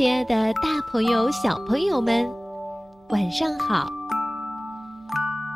亲爱的，大朋友、小朋友们，晚上好！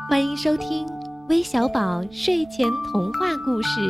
欢迎收听微小宝睡前童话故事，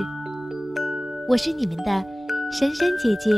我是你们的珊珊姐姐。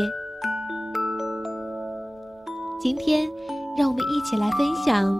今天，让我们一起来分享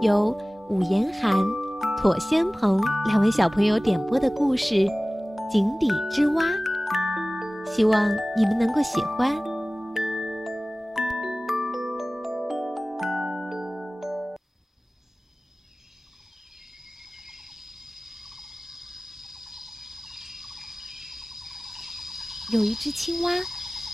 由武言涵、妥仙鹏两位小朋友点播的故事《井底之蛙》，希望你们能够喜欢。有一只青蛙，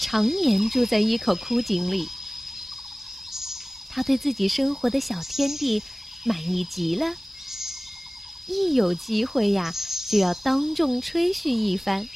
常年住在一口枯井里。它对自己生活的小天地满意极了，一有机会呀，就要当众吹嘘一番。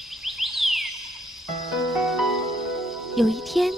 有一天，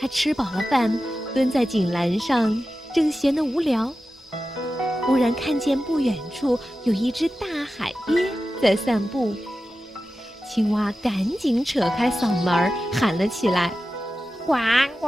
它吃饱了饭，蹲在井栏上，正闲得无聊，忽然看见不远处有一只大海鳖在散步。青蛙赶紧扯开嗓门喊了起来：“呱呱！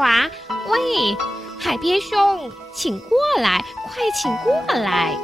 喂，海鳖兄，请过来，快请过来！”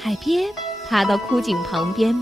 海鳖爬到枯井旁边，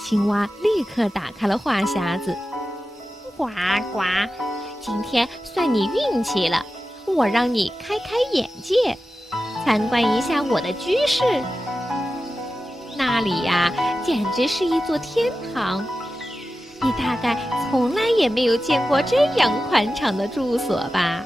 青蛙立刻打开了话匣子：“呱呱，今天算你运气了，我让你开开眼界，参观一下我的居室。”那里呀，简直是一座天堂。你大概从来也没有见过这样宽敞的住所吧？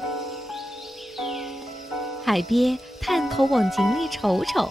海鳖探头往井里瞅瞅，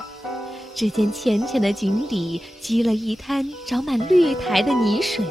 只见浅浅的井底积了一滩长满绿苔的泥水，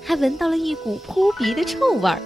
还闻到了一股扑鼻的臭味儿。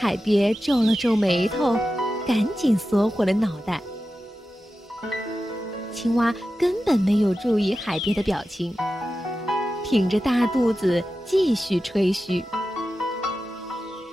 海鳖皱了皱眉头，赶紧缩回了脑袋。青蛙根本没有注意海鳖的表情，挺着大肚子继续吹嘘：“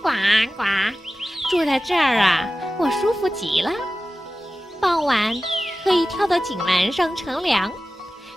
呱呱，住在这儿啊，我舒服极了。傍晚可以跳到井栏上乘凉，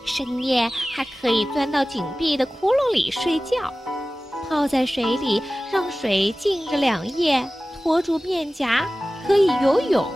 深夜还可以钻到井壁的窟窿里睡觉，泡在水里让水浸着两夜，托住面颊，可以游泳。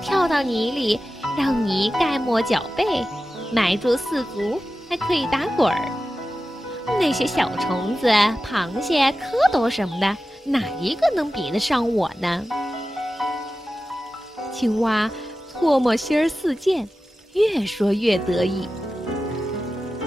跳到泥里。”让你盖没脚背，埋住四足，还可以打滚儿。那些小虫子、螃蟹、蝌蚪什么的，哪一个能比得上我呢？青蛙唾沫星儿四溅，越说越得意。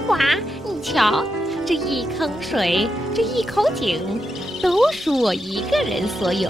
哇，你瞧，这一坑水，这一口井，都属我一个人所有，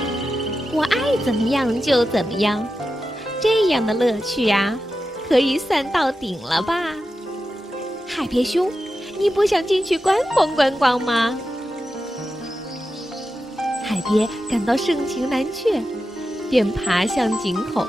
我爱怎么样就怎么样。这样的乐趣呀，可以算到顶了吧？海鳖兄，你不想进去观光观光吗？海鳖感到盛情难却，便爬向井口。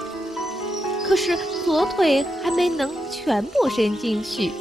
可是左腿还没能全部伸进去，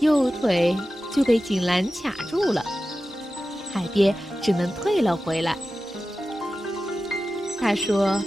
右腿就被井栏卡住了。海鳖只能退了回来。他说。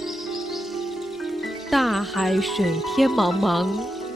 大海水天茫茫，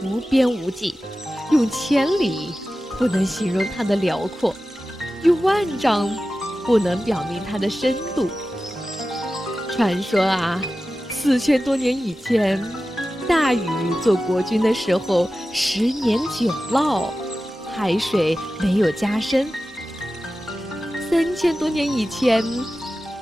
无边无际，用千里不能形容它的辽阔，用万丈不能表明它的深度。传说啊，四千多年以前，大禹做国君的时候，十年九涝，海水没有加深。三千多年以前，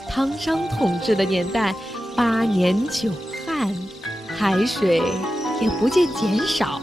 汤商统治的年代，八年九旱。海水也不见减少，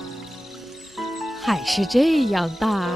海是这样大，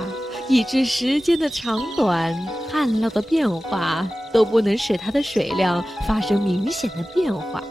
以致时间的长短、旱涝的变化都不能使它的水量发生明显的变化。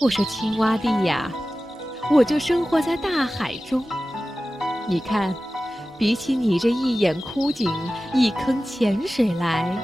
我说青蛙弟呀，我就生活在大海中，你看，比起你这一眼枯井、一坑浅水来。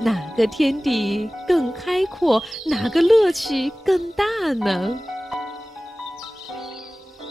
哪个天地更开阔？哪个乐趣更大呢？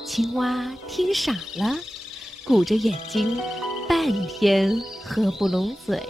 青蛙听傻了，鼓着眼睛，半天合不拢嘴。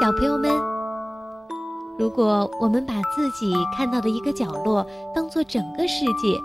小朋友们，如果我们把自己看到的一个角落当做整个世界。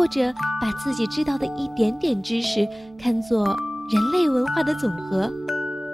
或者把自己知道的一点点知识看作人类文化的总和，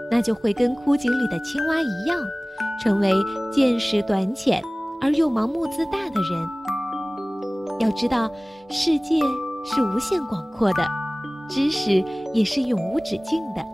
那就会跟枯井里的青蛙一样，成为见识短浅而又盲目自大的人。要知道，世界是无限广阔的，知识也是永无止境的。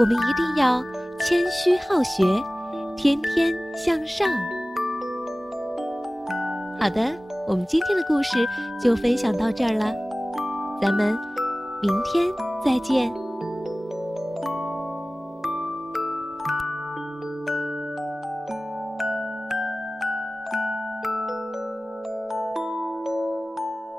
我们一定要谦虚好学，天天向上。好的，我们今天的故事就分享到这儿了，咱们明天再见。